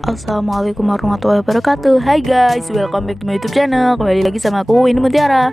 Assalamualaikum warahmatullahi wabarakatuh. Hai guys, welcome back to my youtube channel. Kembali lagi sama aku, ini Mutiara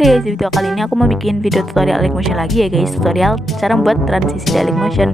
Guys, di video kali ini aku mau bikin video tutorial motion lagi ya guys. Tutorial cara membuat transisi motion.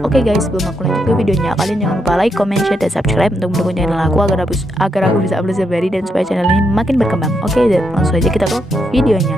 Oke okay guys, sebelum aku lanjut ke videonya. Kalian jangan lupa like, comment, share, dan subscribe Untuk mendukung channel aku agar aku, agar aku bisa upload setiap hari Dan supaya channel ini makin berkembang. Oke, okay, langsung aja kita ke videonya.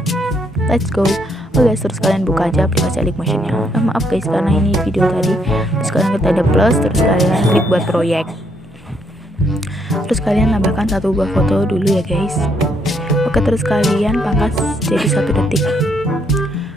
Let's go. Oke guys, terus kalian buka aja aplikasi motionnya. Eh, Maaf guys, karena ini video tadi. Terus kalian kita ada plus, terus kalian klik buat proyek. Terus kalian tambahkan satu buah foto dulu ya guys Oke terus kalian pangkas jadi satu detik.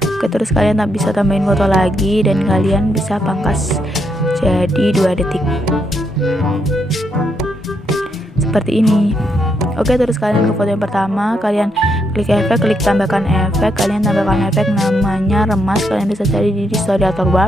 Oke terus kalian tak bisa tambahin foto lagi dan kalian bisa pangkas jadi dua detik. Seperti ini. Oke terus kalian ke foto yang pertama. Kalian klik efek klik tambahkan efek. Kalian tambahkan efek namanya remas. Kalian bisa cari di story atau bar.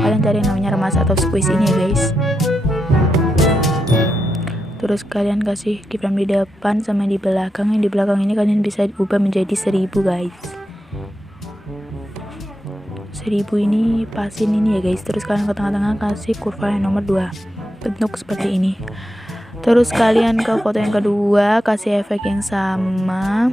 Kalian cari namanya remas atau squeeze ini guys terus kalian kasih keyframe di depan sama di belakang. Yang di belakang ini kalian bisa ubah menjadi 1000 guys. 1000 ini pasin ini ya guys. Terus kalian ke tengah-tengah kasih kurva yang nomor 2 bentuk seperti ini. Terus kalian ke foto yang kedua kasih efek yang sama.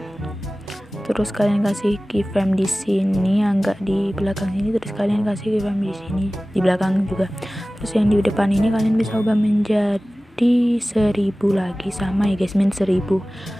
Terus kalian kasih keyframe di sini enggak di belakang sini terus kalian kasih keyframe di sini di belakang juga. Terus yang di depan ini kalian bisa ubah menjadi di 1000 lagi sama ya guys min 1000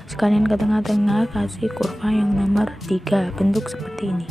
sekalian ke tengah-tengah kasih kurva yang nomor 3 bentuk seperti ini.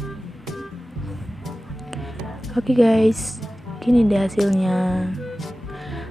Oke okay guys. Gini deh hasilnya.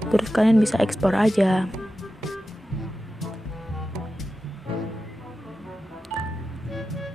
Terus kalian bisa ekspor aja.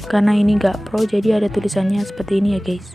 Karena ini gak pro jadi ada tulisannya seperti ini ya guys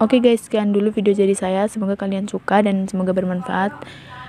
Oke okay guys, sekian dulu video jadi saya. Semoga kalian suka dan semoga bermanfaat.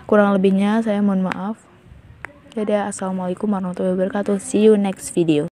Kurang lebihnya saya mohon maaf. Dadah, assalamualaikum warahmatullahi wabarakatuh. See you next video.